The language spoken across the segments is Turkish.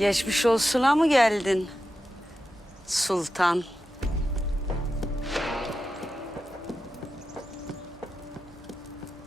Geçmiş olsuna mı geldin? Sultan.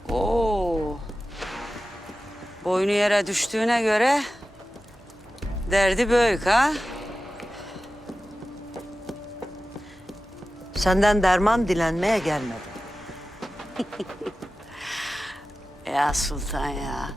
Oo. Boynu yere düştüğüne göre derdi büyük ha? Senden derman dilenmeye gelmedim. Ya Sultan ya.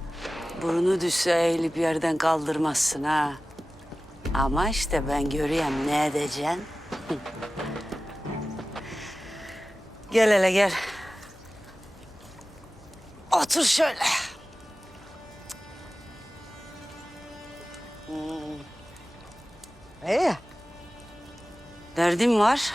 Burnu düşse eğilip yerden kaldırmazsın ha. Ama işte ben görüyorum ne edeceksin. gel hele gel. Otur şöyle. İyi. Derdim var.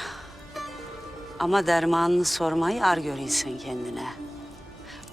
Ama dermanını sormayı ar görüyorsun kendine.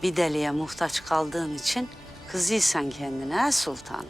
Bir deliye muhtaç kaldığın için kızıysan kendine sultan.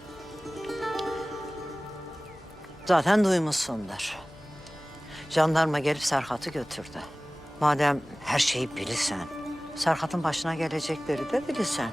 Zaten duymuşsundur. Jandarma gelip Serhat'ı götürdü. Madem her şeyi bilirsen, Serhat'ın başına gelecekleri de bilirsen.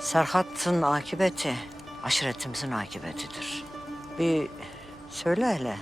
Serhat'ın akıbeti aşiretimizin akıbetidir. Bir söyle hele,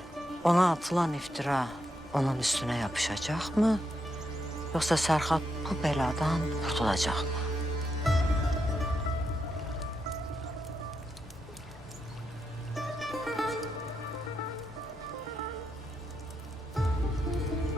ona atılan iftira onun üstüne yapışacak mı? Yoksa Serhat bu beladan kurtulacak mı?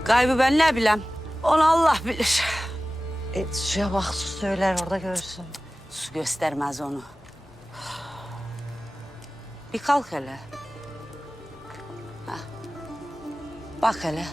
Gaybı ben ne bilem. Onu Allah bilir. E, suya bak, su söyler orada görsün. Su göstermez onu. Bir kalk hele. Ha. Bak hele.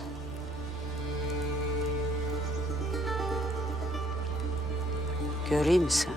Göreyim mi sen?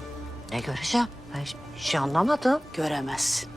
Ne göreceğim? Ben hiç, hiç anlamadım. Göremezsin.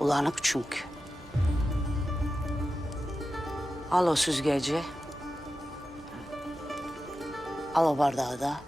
Bulanık çünkü. Al o süzgeci. Al o bardağı da.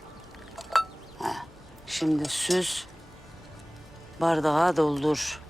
Ha. Şimdi süz. Bardağa doldur.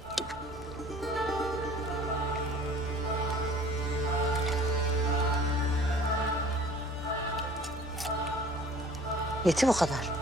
Yeti bu kadar.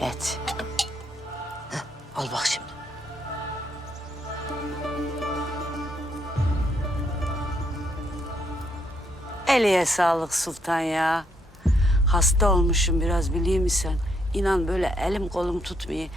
Et. Al bak şimdi. Eliye sağlık sultan ya. Hasta olmuşum biraz biliyor musun? İnan böyle elim kolum tutmuyor.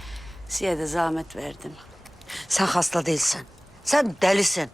Size de zahmet verdim. Sen hasta değilsin. Sen delisin.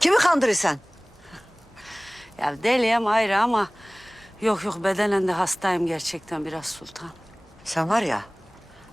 Kimi kandırırsan? Ya deliyim ayrı ama... Yok yok bedenen de hastayım gerçekten biraz sultan. Sen var ya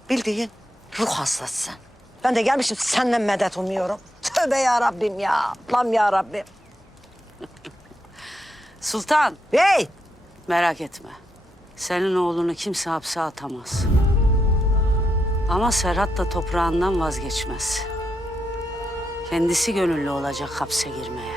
bildiğin ruh hastasısın. Ben de gelmişim senden medet umuyorum. Tövbe ya Rabbim ya. Lam ya Rabbim. Sultan Hey! merak etme. Senin oğlunu kimse hapse atamaz. Ama Serhat da toprağından vazgeçmez. Kendisi gönüllü olacak hapse girmeye.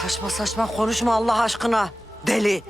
Saçma saçma konuşma Allah aşkına. Deli.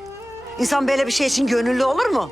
İnsan böyle bir şey için gönüllü olur mu?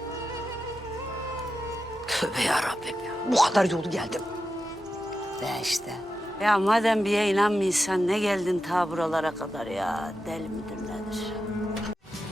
Tövbe ya Rabbim ya. Bu kadar yolu geldim. De işte. Ya madem bir inanmıyorsan ne geldin ta buralara kadar ya? Deli midir nedir?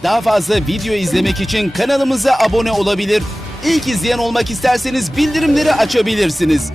Daha fazla video izlemek için kanalımıza abone olabilir. İlk izleyen olmak isterseniz bildirimleri açabilirsiniz.